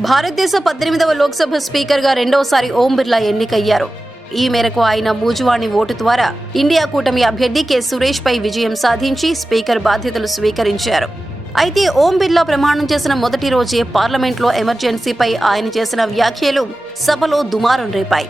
భారతదేశ పద్దెనిమిదవ లోక్సభ స్పీకర్గా రెండవసారి ఓం బిర్లా ఎన్నికయ్యారు. ఈ మేరకు ఆయన మూజువాణి ఓటు ద్వారా ఇండియా కూటమి అభ్యర్థి కె. సురేష్ పై విజయం సాధించి స్పీకర్ బాధ్యతలు స్వీకరించారు. అయితే ఓం బిర్లా ప్రమాణం చేసిన మొదటి రోజే పార్లమెంట్లో ఎమర్జెన్సీపై ఆయన చేసిన వ్యాఖ్యలు సభలో దుమారం రేపాయి.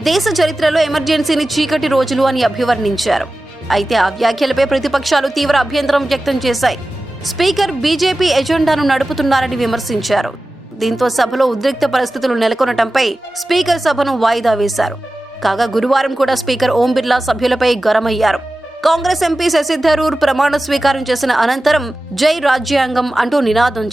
దేశ చరిత్రలో ఎమర్జెన్సీని చీకటి రోజులు అని అభివర్ణించారు. అయితే ఆ వ్యాఖ్యలపై ప్రతిపక్షాలు తీవ్ర అభ్యంతరం వ్యక్తం చేశాయి. స్పీకర్ బీజేపీ ఎజెండాను నడుపుతున్నారని విమర్శించారు. దీంతో సభలో ఉద్రిక్త పరిస్థితులు నెలకొనటంపై స్పీకర్ సభను వాయిదా వేశారు. కాగా గురువారం కూడా స్పీకర్ ఓం బిర్లా సభ్యులపై గరమయ్యారు కాంగ్రెస్ ఎంపీ శశి థరూర్ ప్రమాణ స్వీకారం చేసిన అనంతరం జై రాజ్యాంగం అంటూ నినాదం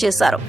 చేశారు.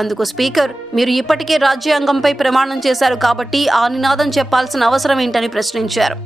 అందుకు స్పీకర్ మీరు ఇప్పటికే రాజ్యాంగంపై ప్రమాణం చేశారు కాబట్టి ఆ నినాదం చెప్పాల్సిన అవసరం ఏంటని ప్రశ్నించారు.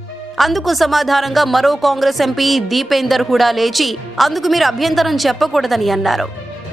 అందుకు సమాధానంగా మరో కాంగ్రెస్ ఎంపీ దీపేందర్ హుడా లేచి అందుకు మీరు అభ్యంతరం చెప్పకూడదని అన్నారు.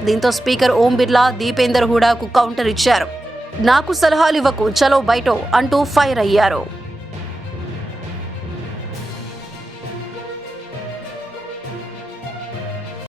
దీంతో స్పీకర్ ఓం బిర్లా దీపేందర్ హుడాకు కౌంటర్ ఇచ్చారు. నాకు సలహాలు ఇవ్వకు చలో బయటో అంటూ ఫైర్ అయ్యారు.